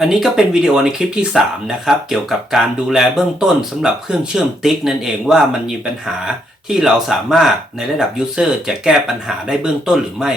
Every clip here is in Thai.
อันนี้ก็เป็นวิดีโอในคลิปที่ 3 นะครับ เกี่ยวกับการดูแลเบื้องต้นสำหรับเครื่องเชื่อมติ๊กนั่นเองว่ามันมีปัญหาที่เราสามารถในระดับยูเซอร์จะแก้ปัญหาได้เบื้องต้นหรือไม่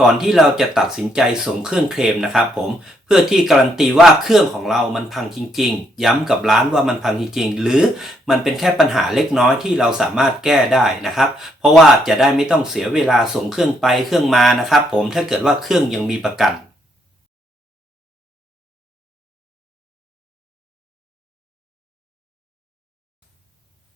ก่อนที่เราจะตัดสินใจส่งเครื่องเคลมนะครับผมเพื่อที่การันตีว่าเครื่องของเรามันพังจริง ๆ ย้ำกับร้านว่ามันพังจริง ๆ หรือมันเป็นแค่ปัญหาเล็กน้อยที่เราสามารถแก้ได้นะครับ เพราะว่าจะได้ไม่ต้องเสียเวลาส่งเครื่องไปเครื่องมานะครับ ผมถ้าเกิดว่าเครื่องยังมีประกัน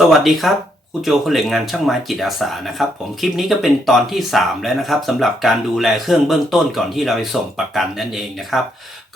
สวัสดีครับครูโจคนเหล็กงานช่างไม้จิตอาสานะครับ ผมคลิปนี้ก็เป็นตอนที่ 3 แล้วนะครับสำหรับการดูแลเครื่องเบื้องต้นก่อนที่เราไปส่งประกันนั่นเองนะครับ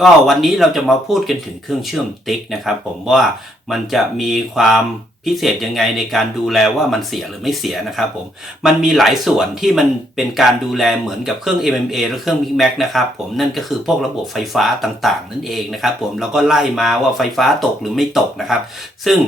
ก็วันนี้เราจะมาพูดกันถึงเครื่องเชื่อมติ๊กนะครับ ผมว่ามันจะมีความพิเศษยังไงในการดูแลว่ามันเสียหรือไม่เสียนะครับผม มันมีหลายส่วนที่มันเป็นการดูแลเหมือนกับเครื่อง MMA และเครื่อง Big Mac นะครับผมนั่นก็คือพวกระบบไฟฟ้าต่างๆ นั่นเองนะครับผมเราก็ไล่มาว่าไฟฟ้าตกหรือไม่ตกนะครับ ซึ่ง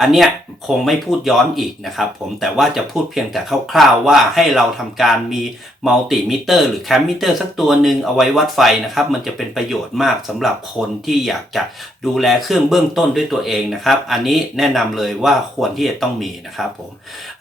อันเนี้ยคงไม่พูดย้อนอีกนะครับผมแต่ว่าจะพูดเพียงแต่คร่าวๆว่าให้เราทำการมีมัลติมิเตอร์หรือแคมมิเตอร์สักตัวหนึ่งเอาไว้วัดไฟนะครับมันจะเป็นประโยชน์มากสำหรับคนที่อยากจะดูแลเครื่องเบื้องต้นด้วยตัวเองนะครับอันนี้แนะนำเลยว่าควรที่จะต้องมีนะครับผม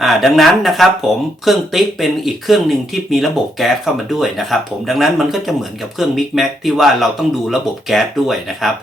อ่าดังนั้นนะครับผมเครื่องติ๊กเป็นอีกเครื่องหนึ่งที่มีระบบแก๊สเข้ามาด้วยนะครับผมดังนั้นมันก็จะเหมือนกับเครื่องมิกแม็กที่ว่าเราต้องดูระบบแก๊สด้วยนะครับ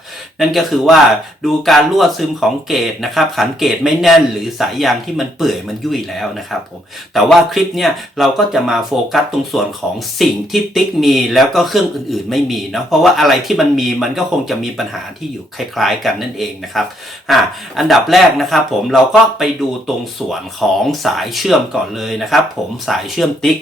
นั่นก็คือว่าดูการรั่วซึมของเกจนะครับขันเเกจไม่แน่นหรือสายยางที่มันเปื่อยมันยุ่ยแล้วนะครับผมแต่ว่าคลิปเนี่ยเราก็จะมาโฟกัสตรงส่วนของสิ่งที่ติ๊กมีแล้วก็เครื่องอื่นๆไม่มีเนาะเพราะว่าอะไรที่มันมีมันก็คงจะมีปัญหาที่อยู่คล้ายๆ กันนั่นเองนะครับอ่าอันดับแรกนะครับผมเราก็ไปดูตรงส่วนของสายเชื่อมก่อนเลยนะครับ ผมสายเชื่อมติ๊ก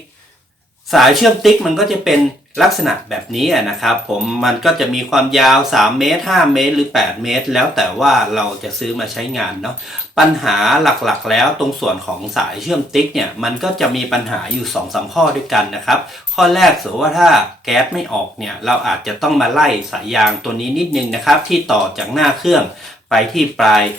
สายเชื่อมติ๊กมันก็จะเป็น ลักษณะแบบนี้นะครับผมมันก็จะมีความยาว 3 เมตร 5 เมตร หรือ 8 เมตร แล้วแต่ว่าเราจะซื้อมาใช้งานเนาะปัญหาหลักๆ แล้วตรงส่วนของสายเชื่อมติ๊กเนี่ยมันก็จะมีปัญหาอยู่2อสข้อด้วยกันนะครับ ข้อแรกสมมติว่าถ้าแก๊สไม่ออกเนี่ยเราอาจจะต้องมาไล่สายยางตัวนี้นิดนึงนะครับที่ต่อจากหน้าเครื่อง ไปที่ปลาย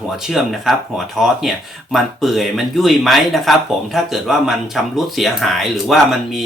หัวเชื่อมนะครับ หัวทอสเนี่ยมันเปื่อยมันยุ่ยไหมนะครับ ผมถ้าเกิดว่ามันชำรุดเสียหายหรือว่ามันมี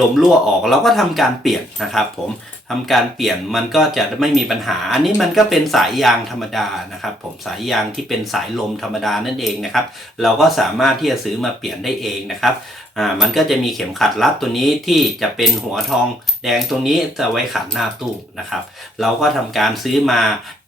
ลมรั่วออก เราก็ทำการเปลี่ยนนะครับ ผมทำการเปลี่ยนมันก็จะไม่มีปัญหา อันนี้มันก็เป็นสายยางธรรมดานะครับ ผมสายยางที่เป็นสายลมธรรมดานั่นเองนะครับ เราก็สามารถที่จะซื้อมาเปลี่ยนได้เองนะครับอ่ามันก็จะมีเข็มขัดรัดตัวนี้ที่จะเป็นหัวทองแดงตรงนี้จะไว้ขัดหน้าตู้นะครับ เราก็ทำการซื้อมา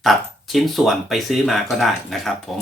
ตัด ชิ้นส่วนไปซื้อมาก็ได้นะครับผม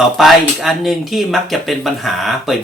ต่อไปอีกอันหนึ่งที่มักจะเป็นปัญหา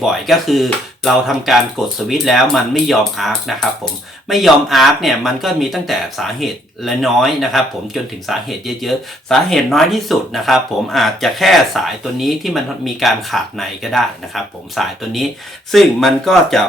บ่อยๆก็คือ เราทำการกดสวิตช์แล้วมันไม่ยอมอาร์คนะครับผมไม่ยอมอาร์คเนี่ยมันก็มีตั้งแต่สาเหตุและน้อยนะครับผมจนถึงสาเหตุเยอะๆ สาเหตุน้อยที่สุดนะครับผมอาจจะแค่สายตัวนี้ที่มันมีการขาดในก็ได้นะครับผมสายตัวนี้ ซึ่งมันก็จะ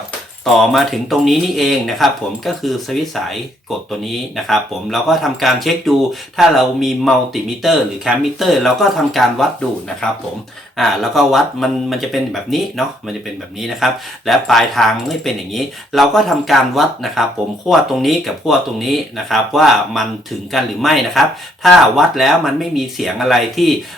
ต่อมาถึงตรงนี้นี่เองนะครับ ผมก็คือสวิตช์สายกดตัวนี้นะครับผมเราก็ทำการเช็คดู ถ้าเรามีมัลติมิเตอร์หรือแคมมิเตอร์เราก็ทำการวัดดูนะครับผมอ่าแล้วก็วัดมันมันจะเป็นแบบนี้เนาะมันจะเป็นแบบนี้นะครับ และปลายทางไม่เป็นอย่างนี้ เราก็ทำการวัดนะครับ ผมขั้วตรงนี้กับขั้วตรงนี้นะครับ ว่ามันถึงกันหรือไม่นะครับ ถ้าวัดแล้วมันไม่มีเสียงอะไรที่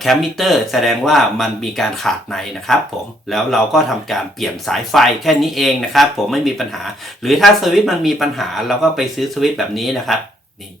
แคมมิเตอร์แสดงว่ามันมีการขาดในนะครับ ผมแล้วเราก็ทำการเปลี่ยนสายไฟแค่นี้เองนะครับผมไม่มีปัญหา หรือถ้าสวิตช์มันมีปัญหาเราก็ไปซื้อสวิตช์แบบนี้นะครับนี่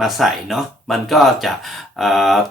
มาใส่เนาะมันก็จะ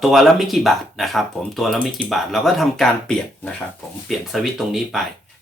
ตัวละไม่กี่บาทนะครับ ผมตัวละไม่กี่บาทเราก็ทำการเปลี่ยนนะครับผมเปลี่ยนสวิตช์ตรงนี้ไป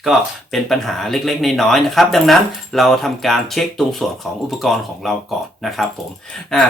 ก็เป็นปัญหาเล็กๆ น้อยๆนะครับ ดังนั้นเราทำการเช็คตรงส่วนของอุปกรณ์ของเราก่อนนะครับผม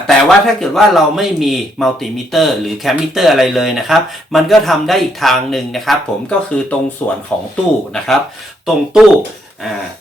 แต่ว่าถ้าเกิดว่าเราไม่มีมัลติมิเตอร์หรือแคมมิเตอร์อะไรเลยนะครับ มันก็ทำได้อีกทางหนึ่งนะครับ ผมก็คือตรงส่วนของตู้นะครับ ตรงตู้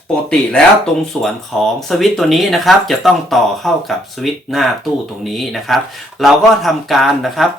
ปกติแล้วตรงส่วนของสวิตตัวนี้นะครับจะต้องต่อเข้ากับสวิตหน้าตู้ตรงนี้นะครับ เราก็ทำการนะครับ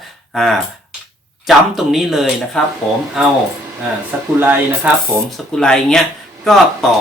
จ้ำตรงนี้เลยนะครับ ผมเอาสกุไลนะครับ ผมสกุไลเงี้ยก็ต่อ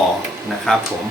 นะครับ ผม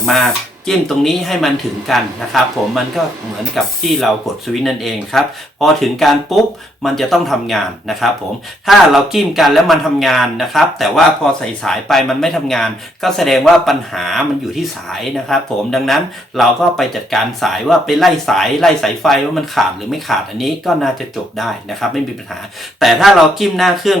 มา จิ้มตรงนี้ให้มันถึงกันนะครับ ผมมันก็เหมือนกับที่เรากดสวิตนั่นเองครับ พอถึงการปุ๊บมันจะต้องทำงานนะครับผมถ้าเราจิ้มกันแล้วมันทำงานนะครับ แต่ว่าพอใส่สายไปมันไม่ทำงาน ก็แสดงว่าปัญหามันอยู่ที่สายนะครับ ผมดังนั้นเราก็ไปจัดการสายว่าไปไล่สายไล่สายไฟว่ามันขาดหรือไม่ขาดอันนี้ก็น่าจะจบได้นะครับ ไม่มีปัญหา แต่ถ้าเราจิ้มหน้าเครื่อง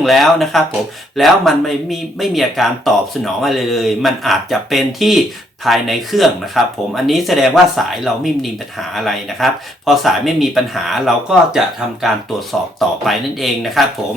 แล้วนะครับผมแล้วมันไม่มีไม่มีอาการตอบสนองอะไรเลย มันอาจจะเป็นที่ ภายในเครื่องนะครับ ผมอันนี้แสดงว่าสายเราไม่มีปัญหาอะไรนะครับ พอสายไม่มีปัญหาเราก็จะทำการตรวจสอบต่อไปนั่นเองนะครับ ผม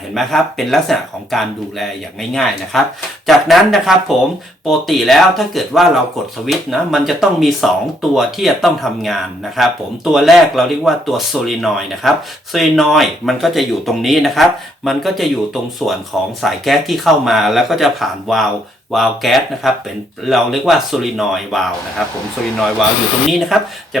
เห็นไหมครับ เป็นลักษณะของการดูแลอย่างง่าย ๆนะครับ จากนั้นนะครับผมปกติแล้วถ้าเกิดว่าเรากดสวิตช์นะมันจะต้องมี 2 ตัวที่จะต้องทำงานนะครับผมตัวแรกเราเรียกว่าตัวโซลินอยนะครับโซลินอยมันก็จะอยู่ตรงนี้นะครับ มันก็จะอยู่ตรงส่วนของสายแก๊สที่เข้ามา แล้วก็จะผ่านวาล์ว วาล์วแก๊สนะครับเป็นเราเรียกว่าโซลินอยวาล์วนะครับผมโซลินอยวาล์วอยู่ตรงนี้นะครับจะ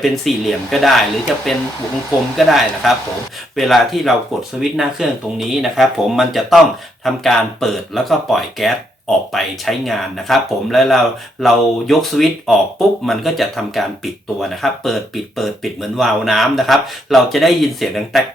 เป็นสี่เหลี่ยมก็ได้ หรือจะเป็นวงกลมก็ได้นะครับผมเวลาที่เรากดสวิตช์หน้าเครื่องตรงนี้นะครับผมมันจะต้องทำการเปิดแล้วก็ปล่อยแก๊สออกไปใช้งานนะครับผมแล้วเราเรายกสวิตช์ออกปุ๊บมันก็จะทำการปิดตัวนะครับ เปิดปิดเปิดปิดเหมือนวาล์วน้ำนะครับ เราจะได้ยินเสียงดังแตก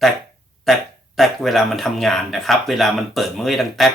แตกแตกแตกเวลามันทำงานนะครับ เวลามันเปิดมันก็จะดังแตก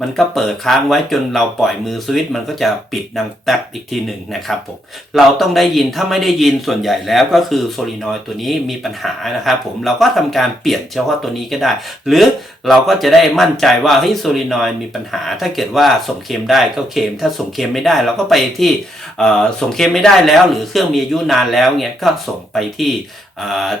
มันก็เปิดค้างไว้จนเราปล่อยมือสวิตช์มันก็จะปิดดังแตกอีกทีหนึ่งนะครับผมเราต้องได้ยินถ้าไม่ได้ยินส่วนใหญ่แล้วก็คือโซลินอยตัวนี้มีปัญหานะครับผมเราก็ทำการเปลี่ยนเฉพาะตัวนี้ก็ได้ หรือเราก็จะได้มั่นใจว่าเฮ้ยโซลินอยมีปัญหา ถ้าเกิดว่าส่งเคลมได้ก็เคลมถ้าส่งเคลมไม่ได้ เราก็ไปที่เอ่อส่งเคลมไม่ได้แล้ว หรือเครื่องมีอายุนานแล้วเนี่ยก็ส่งไปที่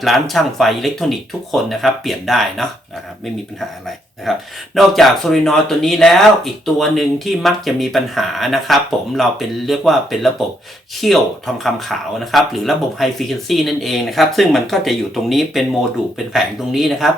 ร้านช่างไฟอิเล็กทรอนิกส์ทุกคนนะครับเปลี่ยนได้เนาะนะครับไม่มีปัญหาอะไรนะครับนอกจากโซลินอยตัวนี้แล้วอีกตัวหนึ่งที่มักจะมีปัญหานะครับผมเราเป็นเรียกว่าเป็นระบบเขี้ยวทองคำขาวนะครับหรือระบบไฮฟรีเคนซีนั่นเองนะครับซึ่งมันก็จะอยู่ตรงนี้เป็นโมดูลเป็นแผงตรงนี้นะครับ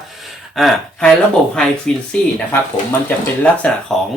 อ่าไฮระบบไฮฟ r ี q u e n c y นะครับผมมันจะเป็นลักษณะของ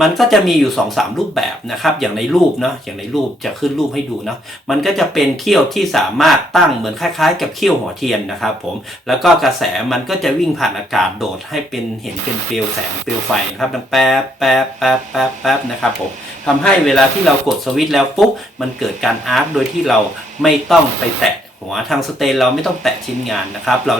มันก็จะมีอยู่ 2-3สรูปแบบนะครับ อย่างในรูปเนาะอย่างในรูปจะขึ้นรูปให้ดูเนาะมันก็จะเป็นเขี้ยวที่สามารถตั้งเหมือนคล้ายๆ กับเขี้ยวหัวเทียนนะครับผมแล้วก็กระแสมันก็จะวิ่งผ่านอากาศโดดให้เป็นเห็นเป็นเปลวแสงเปลวไฟนะครับดังแป๊บแป๊บแป๊บแป๊บแป๊บนะครับผมทำให้เวลาที่เรากดสวิตช์แล้วปุ๊บมันเกิดการอาร์คโดยที่เราไม่ต้องไปแตะ หัวทางสเตนเราไม่ต้องแตะชิ้นงานนะครับ เรา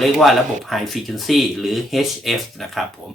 เรียกว่าระบบ High Frequency หรือ HF นะครับผม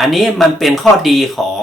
อันนี้มันเป็นข้อดีของ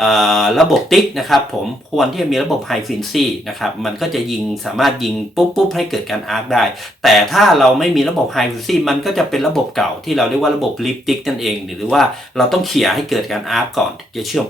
ออระบบติ๊กนะครับผมควรที่จะมีระบบ High Frequency นะครับมันก็จะยิงสามารถยิงปุ๊บปุ๊บให้เกิดการอาร์คได้ แต่ถ้าเราไม่มีระบบ High Frequency มันก็จะเป็นระบบเก่าที่เราเรียกว่าระบบ Lip Tick นั่นเอง หรือว่าเราต้องเขี่ยให้เกิดการอาร์คก่อนจะเชื่อม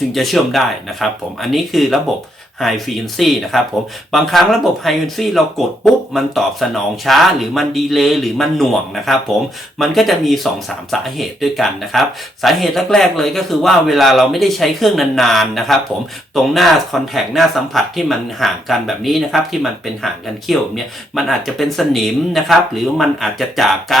ถึงจะเชื่อมได้นะครับผมอันนี้คือระบบ High Frequency นะครับผมบางครั้งระบบ High Frequency เรากดปุ๊บ มันตอบสนองช้า หรือมันดีเลย์หรือมันหน่วงนะครับผมมันก็จะมี 2-3สาสาเหตุด้วยกันนะครับสาเหตุแรกๆเลยก็คือว่าเวลาเราไม่ได้ใช้เครื่องนานๆนะครับผมตรงหน้าคอนแทคหน้าสัมผัสที่มันห่างกันแบบนี้นะครับที่มันเป็นห่างกันเขี้ยวเนี่ยมันอาจจะเป็นสนิมนะครับหรือมันอาจจะจากกั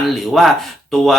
นหรือว่าตัว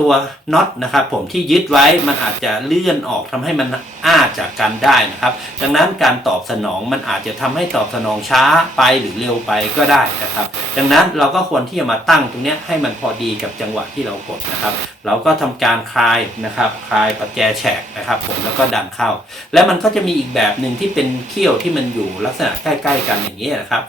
ตัวน็อตนะครับผมที่ยึดไว้มันอาจจะเลื่อนออกทำให้มันอ้าจากกันได้นะครับ ดังนั้นการตอบสนองมันอาจจะทำให้ตอบสนองช้าไปหรือเร็วไปก็ได้นะครับ ดังนั้นเราก็ควรที่จะมาตั้งตรงนี้ให้มันพอดีกับจังหวะที่เรากดนะครับ เราก็ทำการคลายนะครับคลายประแจแฉกนะครับผมแล้วก็ดันเข้า แล้วมันก็จะมีอีกแบบหนึ่งที่เป็นเขี้ยวที่มันอยู่ลักษณะใกล้ ๆ กันอย่างนี้นะครับ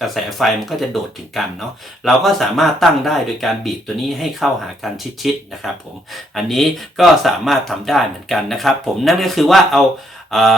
กระแสไฟมันก็จะโดดถึงกันเนาะเราก็สามารถตั้งได้โดยการบีบตัวนี้ให้เข้าหากันชิดๆนะครับผมอันนี้ก็สามารถทำได้เหมือนกันนะครับ ผมนั่นก็คือว่าเอา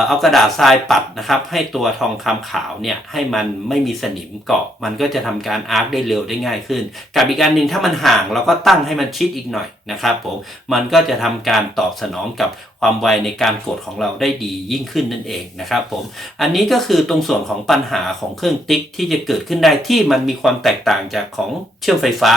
เอากระดาษทรายปัดนะครับให้ตัวทองคำขาวเนี่ยให้มันไม่มีสนิมเกาะมันก็จะทำการอาร์คได้เร็วได้ง่ายขึ้น กับอีกการหนึ่งถ้ามันห่างเราก็ตั้งให้มันชิดอีกหน่อย นะครับผมมันก็จะทำการตอบสนองกับความไวในการกดของเราได้ดียิ่งขึ้นนั่นเองนะครับผมอันนี้ก็คือตรงส่วนของปัญหาของเครื่องติ๊กที่จะเกิดขึ้นได้ที่มันมีความแตกต่างจากของเชื่อมไฟฟ้า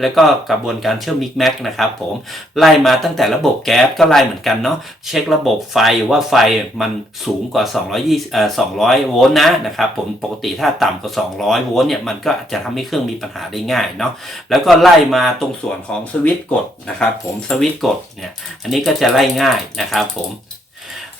แล้วก็กระบวนการเชื่อมมิกแม็กนะครับผมไล่มาตั้งแต่ระบบแก๊สก็ไล่เหมือนกันเนาะเช็คระบบไฟว่าไฟมันสูงกว่า 220เอ่อ200 โวลต์นะนะครับผมปกติถ้าต่ำกว่า 200 โวลต์เนี่ยมันก็จะทำให้เครื่องมีปัญหาได้ง่ายเนาะแล้วก็ไล่มาตรงส่วนของสวิตช์กดนะครับผมสวิตช์กดเนี่ยอันนี้ก็จะไล่ง่ายนะครับผม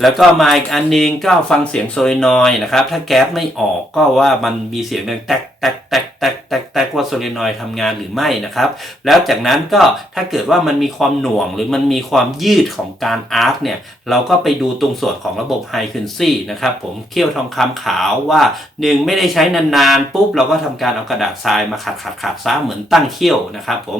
แล้วก็มาอีกอันหนึงก็ฟังเสียงโซลินอยนะครับ ถ้าแก๊สไม่ออกก็ว่ามันมีเสียงดังแตกแตกแตกแตกแตกแตกว่าโซลินอยทำงานหรือไม่นะครับ แล้วจากนั้นก็ถ้าเกิดว่ามันมีความหน่วงหรือมันมีความยืดของการอาร์คเนี่ย เราก็ไปดูตรงส่วนของระบบไฮคินซี่นะครับผมเขี้ยวทองคำขาวว่าหนึ่งไม่ได้ใช้นานๆ ปุ๊บ เราก็ทำการเอากระดาษทรายมาขัดขัดขัดซะเหมือนตั้งเขี้ยวนะครับผม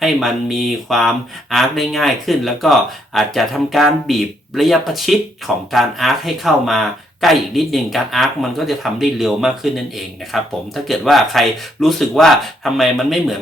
ให้มันมีความอาร์คได้ง่ายขึ้น แล้วก็อาจจะทำการบีบ ระยะประชิดของการอาร์คให้เข้ามาใกล้อีกนิดนึงการอาร์คมันก็จะทำได้เร็วมากขึ้นนั่นเองนะครับผมถ้าเกิดว่าใครรู้สึกว่าทำไมมันไม่เหมือน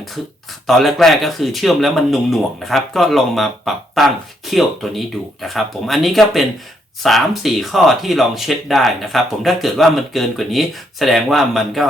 ตอนแรก ๆ ก็คือเชื่อมแล้วมันหน่วงๆนะครับ ก็ลองมาปรับตั้งเขี้ยวตัวนี้ดูนะครับผมอันนี้ก็เป็น3 4 ข้อที่ลองเช็ดได้นะครับ ผมถ้าเกิดว่ามันเกินกว่านี้ แสดงว่ามันก็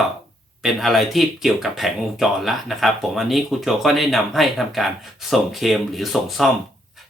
เป็นอะไรที่เกี่ยวกับแผงวงจรละนะครับ ผมอันนี้ครูโจก็แนะนำให้ทำการส่งเคมหรือส่งซ่อม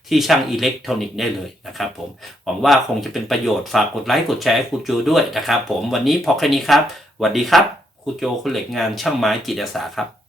ที่ช่างอิเล็กทรอนิกส์ได้เลยนะครับผมหวังว่าคงจะเป็นประโยชน์ฝากกดไลค์กดแชร์ให้ครูโจด้วยนะครับผมวันนี้พอแค่นี้ครับสวัสดีครับครูโจคนเหล็กงานช่างไม้จิตอาสาครับ